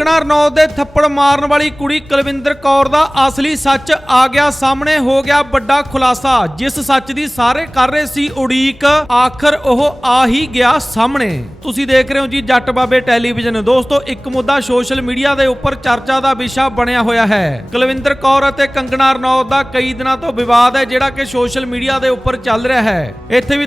ਕੰਗਣਾ ਰਣੌਤ ਦੇ ਥੱਪੜ ਮਾਰਨ ਵਾਲੀ ਕੁੜੀ ਕੁਲਵਿੰਦਰ ਕੌਰ ਦਾ ਅਸਲੀ ਸੱਚ ਆ ਗਿਆ ਸਾਹਮਣੇ, ਹੋ ਗਿਆ ਵੱਡਾ ਖੁਲਾਸਾ, ਜਿਸ ਸੱਚ ਦੀ ਸਾਰੇ ਕਰ ਰਹੇ ਸੀ ਉਡੀਕ, ਆਖਰ ਉਹ ਆ ਹੀ ਗਿਆ ਸਾਹਮਣੇ। ਤੁਸੀਂ ਦੇਖ ਰਹੇ ਹੋ ਜੀ ਜੱਟ ਬਾਬੇ ਟੈਲੀਵਿਜ਼ਨ। ਦੋਸਤੋ, ਇੱਕ ਮੁੱਦਾ ਸੋਸ਼ਲ ਮੀਡੀਆ ਦੇ ਉੱਪਰ ਚਰਚਾ ਦਾ ਵਿਸ਼ਾ ਬਣਿਆ ਹੋਇਆ ਹੈ। ਕੁਲਵਿੰਦਰ ਕੌਰ ਅਤੇ ਕੰਗਣਾ ਰਣੌਤ ਦਾ ਕਈ ਦਿਨਾਂ ਤੋਂ ਵਿਵਾਦ ਹੈ, ਜਿਹੜਾ ਕਿ ਸੋਸ਼ਲ ਮੀਡੀਆ ਦੇ ਉੱਪਰ ਚੱਲ ਰਿਹਾ ਹੈ। ਇੱਥੇ ਵੀ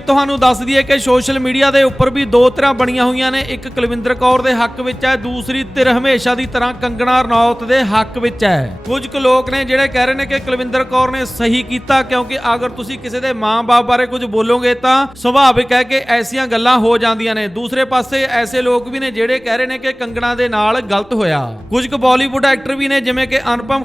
ਤੁਹਾਨੂੰ ਦੱਸ ਦਈਏ ਕਿ ਸੋਸ਼ਲ ਮੀਡੀਆ ਦੇ ਉੱਪਰ ਵੀ ਦੋ ਤਰ੍ਹਾਂ ਬਣੀਆਂ ਹੋਈਆਂ ਨੇ। ਇੱਕ ਕੁਲਵਿੰਦਰ ਕੌਰ ਦੇ ਹੱਕ ਵਿੱਚ ਹੈ, ਦੂਸਰੀ ਧਿਰ ਹਮੇਸ਼ਾ ਦੀ ਤਰ੍ਹਾਂ ਕੰਗਣਾ ਰਣੌਤ ਦੇ ਹੱਕ ਵਿੱਚ ਹੈ। ਕੁਝ ਕੁ ਲੋਕ ਨੇ ਜਿਹੜੇ ਕਹਿ ਰਹੇ ਨੇ ਕਿ ਕੁਲਵਿੰਦਰ ਕੌਰ ਨੇ ਸਹੀ ਕੀਤਾ, ਕਿਉਂਕਿ ਅਗਰ ਤੁਸੀਂ ਕਿਸੇ ਦੇ ਮਾਂ-ਬਾਪ ਬਾਰੇ ਕੁਝ ਬੋਲੋਗੇ ਤਾਂ ਸੁਭਾਵਿਕ ਹੈ ਕਿ ਐਸੀਆਂ ਗੱਲਾਂ ਹੋ ਜਾਂਦੀਆਂ ਨੇ। ਦੂਸਰੇ ਪਾਸੇ ਐਸੇ ਲੋਕ ਵੀ ਨੇ ਜਿਹੜੇ ਕਹਿ ਰਹੇ ਨੇ ਕਿ ਕੰਗਣਾ ਦੇ ਨਾਲ ਗਲਤ ਹੋਇਆ। ਕੁਝ ਕੁ ਬਾਲੀਵੁੱਡ ਐਕਟਰ ਵੀ ਨੇ, ਜਿਵੇਂ ਕਿ ਅਨੁਪਮ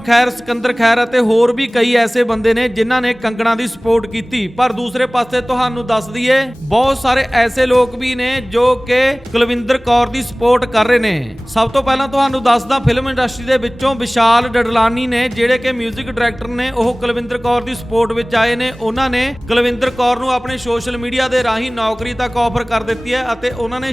ਖੈਰ, ਸਿਕੰਦਰ ਖੈਰ ਅਤੇ ਹੋਰ ਵੀ ਕਈ ਐਸੇ ਬੰਦੇ ਨੇ ਜਿਨ੍ਹਾਂ ਨੇ ਕੰਗਣਾ ਦੀ ਸਪੋਰਟ ਕੀਤੀ। ਪਰ ਦੂਸਰੇ ਪਾਸੇ ਤੁਹਾਨੂੰ ਦੱਸ ਦਈਏ, ਬਹੁਤ ਸਾਰੇ ਐਸੇ ਲੋਕ ਵੀ ਨੇ ਜੋ ਕਿ ਕੁਲਵਿੰਦਰ ਕੌਰ ਦੀ ਸਪੋਰਟ ਕਰ ਰਹੇ ਨੇ। ਸਭ ਤੋਂ ਪਹਿਲਾਂ ਤੁਹਾਨੂੰ ਦੱਸਦਾ ਫਿਲਮ ਇੰਡਸਟਰੀ ਦੇ ਵਿੱਚੋਂ ਵਿਸ਼ਾਲ ਡਡਲਾਨੀ ਨੇ ਜਿਹੜੇ ਕਿ 뮤직 ਡਾਇਰੈਕਟਰ ਨੇ, ਉਹ ਕੁਲਵਿੰਦਰ ਕੌਰ ਦੀ ਸਪੋਰਟ ਵਿੱਚ ਆਏ ਨੇ। ਉਹਨਾਂ ਨੇ ਕੁਲਵਿੰਦਰ ਕੌਰ ਨੂੰ ਆਪਣੇ ਸੋਸ਼ਲ ਮੀਡੀਆ ਦੇ ਰਾਹੀਂ ਨੌਕਰੀ ਤੱਕ ਆਫਰ ਕਰ ਦਿੱਤੀ ਹੈ ਅਤੇ ਉਹਨਾਂ ਨੇ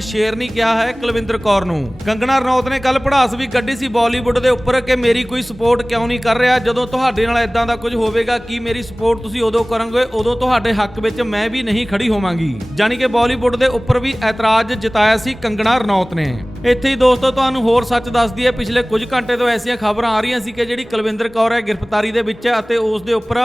ਸ਼ੇਅਰ ਨਹੀਂ ਕਿਹਾ ਹੈ ਕੁਲਵਿੰਦਰ ਕੌਰ ਨੂੰ। ਕੰਗਣਾ ਰਣੌਤ ਨੇ ਕੱਲ ਪੜਾਸ ਵੀ ਕੱਢੀ ਸੀ ਬਾਲੀਵੁੱਡ ਦੇ ਉੱਪਰ ਕਿ ਮੇਰੀ ਕੋਈ ਸਪੋਰਟ ਕਿਉਂ ਨਹੀਂ ਕਰ ਰਿਹਾ? ਜਦੋਂ ਤੁਹਾਡੇ ਨਾਲ ਇਦਾਂ ਦਾ ਕੁਝ ਹੋਵੇਗਾ, ਕੀ ਮੇਰੀ ਸਪੋਰਟ ਤੁਸੀਂ ਉਦੋਂ ਕਰੋਗੇ? ਉਦੋਂ ਤੁਹਾਡੇ ਹੱਕ ਵਿੱਚ ਮੈਂ ਵੀ ਨਹੀਂ ਖੜੀ ਹੋਵਾਂਗੀ। ਜਾਨੀ ਕਿ ਬਾਲੀਵੁੱਡ ਦੇ ਉੱਪਰ ਵੀ ਇਤਰਾਜ਼ ਜਤਾਇਆ ਸੀ ਕੰਗਣਾ ਰਣੌਤ ਨੇ। ਇੱਥੇ ਹੀ ਦੋਸਤੋ, ਤੁਹਾਨੂੰ ਹੋਰ ਸੱਚ ਦੱਸਦੀ ਹੈ, ਪਿਛਲੇ ਕੁਝ ਘੰਟੇ ਤੋਂ ਐਸੀਆਂ ਖਬਰਾਂ ਆ ਰਹੀਆਂ ਸੀ ਕਿ ਜਿਹੜੀ ਕੁਲਵਿੰਦਰ ਕੌਰ ਹੈ, ਗ੍ਰਿਫਤਾਰੀ ਦੇ ਵਿੱਚ ਅਤੇ ਉਸ ਦੇ ਉੱਪਰ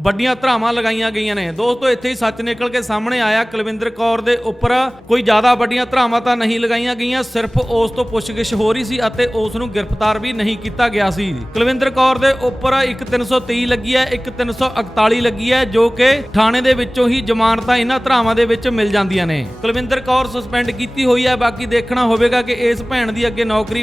ਵੱਡੀਆਂ ਧਰਾਵਾਂ ਲਗਾਈਆਂ ਗਈਆਂ ਨੇ। ਦੋਸਤੋ, ਇੱਥੇ ਹੀ ਸੱਚ ਨਿਕਲ ਕੇ ਸਾਹਮਣੇ ਆਇਆ, ਕੁਲਵਿੰਦਰ ਕੌਰ ਦੇ ਉੱਪਰ ਕੋਈ ਜ਼ਿਆਦਾ ਵੱਡੀਆਂ ਧਰਾਵਾਂ ਤਾਂ ਨਹੀਂ ਲਗਾਈਆਂ ਗਈਆਂ, ਸਿਰਫ ਉਸ ਤੋਂ ਪੁੱਛਗਿੱਛ ਹੋ ਰਹੀ ਸੀ ਅਤੇ ਉਸ ਨੂੰ ਗ੍ਰਿਫਤਾਰ ਵੀ ਨਹੀਂ ਕੀਤਾ ਗਿਆ ਸੀ। ਕੁਲਵਿੰਦਰ ਕੌਰ ਦੇ ਉੱਪਰ ਇੱਕ 323 ਲੱਗੀ ਹੈ, ਇੱਕ 341 ਲੱਗੀ ਹੈ, ਜੋ ਕਿ ਥਾਣੇ ਦੇ ਵਿੱਚੋਂ ਹੀ ਜ਼ਮਾਨਤਾਂ ਇਹਨਾਂ ਧਰਾਵਾਂ ਦੇ ਵਿੱਚ ਮਿਲ ਜਾਂਦੀਆਂ ਨੇ। ਕੁਲਵਿੰਦਰ ਕੌਰ ਸਸਪੈਂਡ ਕੀਤੀ ਹੋਈ ਹੈ, ਬਾਕੀ ਦੇਖਣਾ ਹੋਵੇਗਾ ਕਿ ਇਸ ਭੈਣ ਦੀ ਅੱਗੇ ਨੌਕਰੀ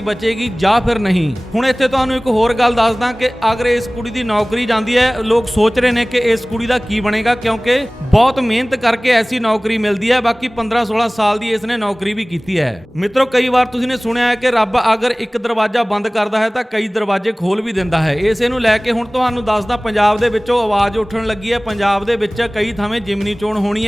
ਬਚੇਗੀ, ਜਾਂ ਫਿਰ ਨਹੀਂ। ਹੁਣ ਇੱਥੇ ਤੁਹਾਨੂੰ ਇੱਕ ਹੋਰ ਗੱਲ ਦੱਸਦਾ ਕਿ ਅਗਰ ਇਸ ਕੁੜੀ ਦੀ ਨੌਕਰੀ ਜਾਂਦੀ ਹੈ, ਲੋਕ ਸੋਚ ਰਹੇ ਨੇ ਕਿ ਇਸ ਕੁੜੀ ਦਾ ਕੀ ਬਣੇਗਾ ਕਿਉਂਕਿ ਬਹੁਤ ਮਿਹਨਤ ਕਰਕੇ ਐਸੀ ਨੌਕਰੀ ਮਿਲਦੀ ਹੈ, ਬਾਕੀ 15 16 ਸਾਲ ਦੀ ਇਸ ਨੇ ਨੌਕਰੀ ਵੀ ਕੀਤੀ ਹੈ। ਮਿੱਤਰੋ, ਕਈ ਵਾਰ ਤੁਸੀਂ ਨੇ ਸੁਣਿਆ ਹੈ ਕਿ ਰੱਬ ਅਗਰ ਇੱਕ ਦਰਵਾਜ਼ਾ ਬੰਦ ਕਰਦਾ ਹੈ ਤਾਂ ਕਈ ਦਰਵਾਜ਼ੇ ਖੋਲ ਵੀ ਦਿੰਦਾ ਹੈ। ਇਸੇ ਨੂੰ ਲੈ ਕੇ ਹੁਣ ਤੁਹਾਨੂੰ ਦੱਸਦਾ, ਪੰਜਾਬ ਦੇ ਵਿੱਚੋਂ ਆਵਾਜ਼ ਉੱਠਣ ਲੱਗੀ ਹੈ। ਪੰਜਾਬ ਦੇ ਵਿੱਚ ਕਈ ਥਾਵੇਂ ਜਿਮਨੀ ਚੋਣ ਹੋਣੀ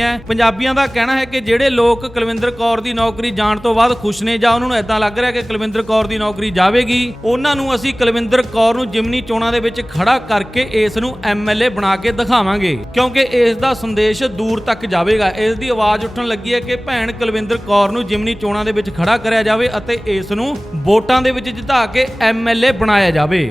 ਹੈ। ਪੰਜਾਬੀਆਂ ਦਾ ਕਹਿਣਾ ਹੈ ਕਿ ਜਿਹੜੇ ਲੋਕ ਕੁਲਵਿੰਦਰ ਕੌਰ ਦੀ ਨੌਕਰੀ ਜਾਣ ਤੋਂ ਬਾਅਦ ਖੁਸ਼ ਨੇ ਜਾਂ ਉਹਨਾਂ ਨੂੰ ਇਦਾਂ ਲੱਗ ਰਿਹਾ ਕਿ ਕੁਲਵਿੰਦਰ ਕੌਰ ਦੀ ਨੌਕਰੀ ਜਾਵੇਗੀ। ਉਹਨਾਂ ਨੂੰ ਅਸੀਂ ਕੁਲਵਿੰਦਰ ਕੌਰ ਨੂੰ ਜਿਮਨੀ ਚੋਣਾਂ ਦੇ ਵਿੱਚ ਖੜਾ ਕਰਕੇ ਇਸ ਨੂੰ ਐਮਐਲਏ ਬਣਾ ਕੇ ਦਿਖਾਵਾਂਗੇ। ਕਿਉਂਕਿ ਇਸ ਦਾ ਸੰਦੇਸ਼ ਦੂਰ ਤੱਕ ਜਾਵੇਗਾ। ਇਸ ਦੀ ਆਵਾਜ਼ ਉੱਠਣ ਲੱਗੀ ਹੈ ਕਿ ਭੈਣ ਕੁਲਵਿੰਦਰ ਕੌਰ ਨੂੰ ਜਿਮਨੀ ਚੋਣਾਂ ਦੇ ਵਿੱਚ ਖੜਾ ਕਰਿਆ ਜਾਵੇ ਅਤੇ ਇਸ ਨੂੰ ਵੋਟਾਂ ਦੇ ਵਿੱਚ ਜਿਤਾ ਕੇ ਐਮਐਲਏ ਬਣਾਇਆ ਜਾਵੇ।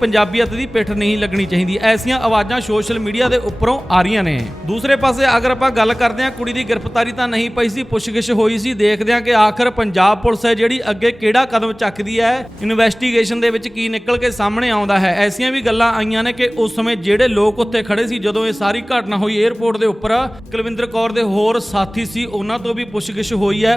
ਪੰਜਾਬੀਅਤ ਦੀ ਪਿੱਠ ਨਹੀਂ ਲੱਗਣੀ ਚਾਹੀਦੀ। ਐਸੀਆਂ ਆਵਾਜ਼ਾਂ ਸੋਸ਼ਲ ਮੀਡੀਆ ਦੇ ਉੱਪਰੋਂ ਆ ਰਹੀਆਂ ਨੇ। ਦੂਸਰੇ ਪਾਸੇ ਅਗਰ ਆਪਾਂ ਗੱਲ ਕਰਦੇ ਹਾਂ, ਕੁੜੀ ਦੀ ਗ੍ਰਿਫਤਾਰੀ ਤਾਂ ਨਹੀਂ ਪਈ ਸੀ, ਪੁੱਛਗਿੱਛ ਹੋਈ ਸੀ। ਦੇਖਦੇ ਹਾਂ ਕਿ ਆਖਰ ਪੰਜਾਬ ਪੁਲਿਸ ਹੈ ਜਿਹੜੀ ਅੱਗੇ ਕਿਹੜਾ ਕਦਮ ਚੱਕਦੀ ਹੈ ਇਨਵੈਸਟੀਗੇਸ਼ਨ ਦੇ ਵਿੱਚ ਕੀ ਨਿਕਲ ਕੇ ਸਾਹਮਣੇ ਆਉਂਦਾ ਹੈ। ਐਸੀਆਂ ਵੀ ਗੱਲਾਂ ਆਈਆਂ ਨੇ ਕਿ ਉਸ ਸਮੇਂ ਜਿਹੜੇ ਲੋਕ ਉੱਥੇ ਖੜੇ ਸੀ, ਜਦੋਂ ਇਹ ਸਾਰੀ ਘਟਨਾ ਹੋਈ 에ਅਰਪੋਰਟ ਦੇ ਉੱਪਰ, ਕੁਲਵਿੰਦਰ ਕੌਰ ਦੇ ਹੋਰ ਸਾਥੀ ਸੀ, ਉਹਨਾਂ ਤੋਂ ਵੀ ਪੁੱਛਗਿੱਛ ਹੋਈ ਹੈ।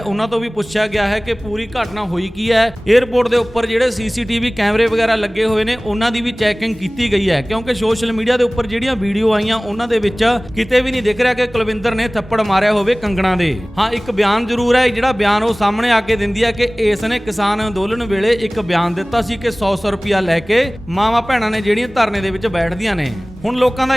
ਉਹਨਾਂ ਤੋਂ ਵੀ ਪੁੱਛਿਆ ਗਿਆ ਹੈ ਕਿ ਪੂਰੀ ਘਟਨਾ ਹੋਈ ਕੀ ਹੈ। 에ਅਰਪੋਰਟ ਦੇ ਉੱਪਰ ਜਿਹੜੇ ਸੀਸੀਟੀਵੀ ਕੈਮਰੇ ਵਗੈਰਾ ਲੱਗੇ ਹੋਏ ਨੇ, ਉਹਨਾਂ ਦੀ ਵੀ ਚੈਕਿੰਗ ਕੀਤੀ ਗਈ ਹੈ। ਕਿਉਂਕਿ ਸੋਸ਼ਲ ਮੀਡੀਆ ਦੇ ਉੱਪਰ ਜਿਹੜੀਆਂ ਵੀਡੀਓ ਆਈਆਂ, ਉਹਨਾਂ ਦੇ ਵਿੱਚ ਕਿਤੇ ਵੀ ਨਹੀਂ ਦਿਖ ਰਿਹਾ ਕਿ ਕੁਲਵਿੰਦਰ ਨੇ ਥੱਪੜ ਮਾਰਿਆ ਹੋਵੇ ਕੰਗਣਾ ਦੇ। ਹਾਂ, ਇੱਕ ਬਿਆਨ ਜ਼ਰੂਰ ਹੈ, ਜਿਹੜਾ ਬਿਆਨ ਉਹ ਸਾਹਮਣੇ ਆ ਕੇ ਦਿੰਦੀ ਹੈ ਕਿ ਇਸ ਨੇ ਕਿਸਾਨ ਅੰਦੋਲਨ ਵੇਲੇ ਇੱਕ ਬਿਆਨ ਦਿੱਤਾ ਸੀ ਕਿ 100-100 ਰੁਪਿਆ ਲੈ ਕੇ ਮਾਵਾਂ ਭੈਣਾਂ ਨੇ ਜਿਹੜੀਆਂ ਧਰਨੇ ਦੇ ਵਿੱਚ ਬੈਠਦੀਆਂ ਨੇ। ਹੁਣ ਲੋਕਾਂ ਦਾ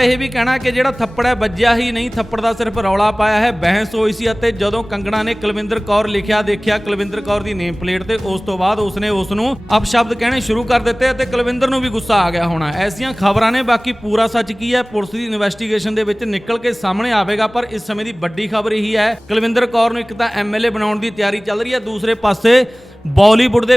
ਇਹ ਵੀ ਕਹਿਣਾ ਕਿ ਜਿਹੜਾ ਥੱਪੜ ਹੈ, ਵੱਜਿਆ ਹੀ ਨਹੀਂ। ਥੱਪੜ ਦਾ ਸਿਰਫ ਰੌਲਾ ਪਾਇਆ ਹੈ, ਬਹਿਸ ਹੋਈ ਸੀ ਅਤੇ ਜਦੋਂ ਕੰਗਣਾ ਨੇ ਕੁਲਵਿੰਦਰ ਕੌਰ ਲਿਖਿਆ, ਦੇਖਿਆ ਕੁਲਵਿੰਦਰ ਕੌਰ ਦੀ ਨੇਮ ਪਲੇਟ ਤੇ, ਉਸ ਤੋਂ ਬਾਅਦ ਉਸਨੇ ਉਸ ਨੂੰ ਅਪਸ਼ਬਦ ਕਹਿਣੇ ਸ਼ੁਰੂ ਕਰ ਦਿੱਤੇ ਅਤੇ ਕੁਲਵਿੰਦਰ ਨੂੰ ਵੀ ਗੁੱਸਾ ਆ ਗਿਆ ਹੋਣਾ। ਐਸੀਆਂ ਖਬਰਾਂ ਨੇ, ਬਾਕੀ ਪੂਰਾ ਸੱਚ ਕੀ ਹੈ? ਪੁਲਿਸ ਦੀ ਇਨਵੈਸਟੀਗੇਸ਼ਨ ਦੇ ਵਿੱਚ ਨਿਕਲ ਕੇ ਸਾਹਮਣੇ ਆਵੇਗਾ, ਪਰ ਇਸ ਸਮੇਂ ਦੀ ਵੱਡੀ ਖਬਰ ਇਹੀ ਹੈ, ਕੁਲਵਿੰਦਰ ਕੌਰ ਨੂੰ ਇੱਕ ਤਾਂ ਐਮਐਲਏ ਬਣਾਉਣ ਦੀ ਤਿਆਰੀ ਚੱਲ ਰਹੀ ਹੈ, ਦੂਸਰੇ ਪਾਸੇ ਬਾਲੀਵੁੱਡ ਦੇ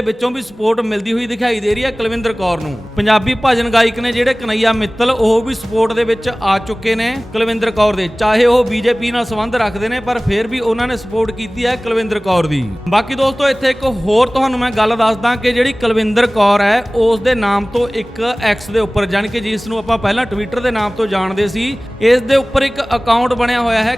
ਵਿੱਚੋਂ ਵੀ ਸਪੋਰਟ ਮਿਲਦੀ ਹੋਈ ਦਿਖਾਈ ਦੇ ਰਹੀ ਹੈ ਕੁਲਵਿੰਦਰ ਕੌਰ ਨੂੰ। ਪੰਜਾਬੀ ਭਜਨ ਗਾਇਕ ਨੇ ਜਿਹੜੇ ਕਨਈਆ ਮਿੱਤਲ, ਉਹ ਵੀ ਸਪੋਰਟ ਦੇ ਵਿੱਚ ਆ ਚੁੱਕੇ ਨੇ ਕੁਲਵਿੰਦਰ ਕੌਰ ਦੇ। ਚਾਹੇ ਉਹ ਬੀਜੇਪੀ ਨਾਲ ਸੰਬੰਧ ਰੱਖਦੇ ਨੇ, ਪਰ ਫਿਰ ਵੀ ਉਹਨਾਂ ਨੇ ਸਪੋਰਟ ਕੀਤੀ ਹੈ ਕੁਲਵਿੰਦਰ ਕੌਰ ਦੀ। ਬਾਕੀ ਦੋਸਤੋ, ਇੱਥੇ ਇੱਕ ਹੋਰ ਤੁਹਾਨੂੰ ਮੈਂ ਗੱਲ ਦੱਸਦਾ ਕਿ ਜਿਹੜੀ ਕੁਲਵਿੰਦਰ ਕੌਰ ਹੈ, ਉਸ ਦੇ ਨਾਮ ਤੋਂ ਇੱਕ ਐਕਸ ਦੇ ਉੱਪਰ, ਜਾਣੀ ਕਿ ਜਿਸ ਨੂੰ ਆਪਾਂ ਪਹਿਲਾਂ ਟਵਿੱਟਰ ਦੇ ਨਾਮ ਤੋਂ ਜਾਣਦੇ ਸੀ, ਇਸ ਦੇ ਉੱਪਰ ਇੱਕ ਅਕਾਊਂਟ ਬਣਿਆ ਹੋਇਆ ਹੈ।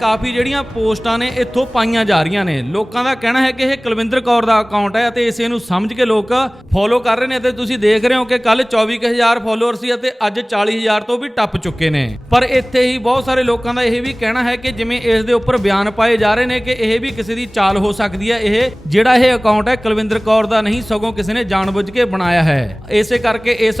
ਕਾਫੀ ਜਿਹੜੀਆਂ ਪੋਸਟਾਂ ਨੇ, ਇੱਥੋਂ ਪਾਈਆਂ ਜਾ ਰਹੀਆਂ ਨੇ। ਲੋਕਾਂ ਦਾ ਕਹਿਣਾ ਹੈ ਕਿ ਇਹ ਕੁਲਵਿੰਦਰ ਕੌਰ ਦਾ ਅਕਾਊਂਟ ਹੈ ਅਤੇ ਇਸੇ ਨੂੰ ਸਮਝ ਕੇ ਲੋਕ ਫੋਲੋ ਕਰ ਰਹੇ ਨੇ ਅਤੇ ਤੁਸੀਂ ਦੇਖ ਰਹੇ ਹੋ ਕਿ ਕੱਲ 24000 ਫਾਲੋਅਰ ਸੀ ਅਤੇ ਅੱਜ 40000 ਤੋਂ ਵੀ ਟੱਪ ਚੁੱਕੇ ਨੇ। ਪਰ ਇੱਥੇ ਹੀ ਬਹੁਤ ਸਾਰੇ ਲੋਕਾਂ ਦਾ ਇਹ ਵੀ ਕਹਿਣਾ ਹੈ ਕਿ ਜਿਵੇਂ ਇਸ ਦੇ ਉੱਪਰ ਬਿਆਨ ਪਾਏ ਜਾ ਰਹੇ ਨੇ ਕਿ ਇਹ ਵੀ ਕਿਸੇ ਦੀ ਚਾਲ ਹੋ ਸਕਦੀ ਹੈ, ਇਹ ਜਿਹੜਾ ਇਹ ਅਕਾਊਂਟ ਹੈ ਕੁਲਵਿੰਦਰ ਕੌਰ ਦਾ ਨਹੀਂ, ਸਗੋਂ ਕਿਸੇ ਨੇ ਜਾਣਬੁੱਝ ਕੇ ਬਣਾਇਆ ਹੈ। ਇਸੇ ਕਰਕੇ ਇਸ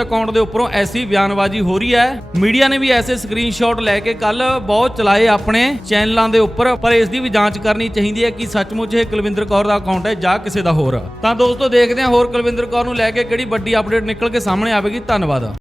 ਅਕਾਊਂਟ ਦੇ ਉੱਪਰੋਂ ਐਸੀ ਬਿਆਨਬਾਜ਼ੀ ਹੋ ਰਹੀ ਹੈ। ਮੀਡੀਆ ਨੇ ਵੀ ਐਸੇ ਸਕਰੀਨਸ਼ਾਟ ਲੈ ਕੇ ਕੱਲ ਬਹੁਤ ਚਲਾਏ ਆਪਣੇ ਚੈਨਲਾਂ ਦੇ ਉੱਪਰ, ਪਰ ਇਸ ਦੀ ਵੀ ਜਾਂਚ ਕਰਨੀ ਚਾਹੀਦੀ ਹੈ ਕਿ ਸੱਚਮੁੱਚ ਇਹ ਕੁਲਵਿੰਦਰ ਕੌਰ ਦਾ ਅਕਾਊਂਟ ਹੈ ਜਾਂ ਕਿਸੇ ਦਾ ਹੋਰ। ਤਾਂ ਦੋਸਤੋ ਦੇਖਦੇ ਹਾਂ ਹੋਰ ਕੁਲਵਿੰਦਰ ਕੌਰ ਨੂੰ ਲੈ ਕੇ ਕਿਹੜੀ ਵੱਡੀ ਅਪਡੇਟ ਨਿਕਲ ਕੇ ਸਾਹਮਣੇ ਆਵੇਗੀ। ਧੰਨਵਾਦ।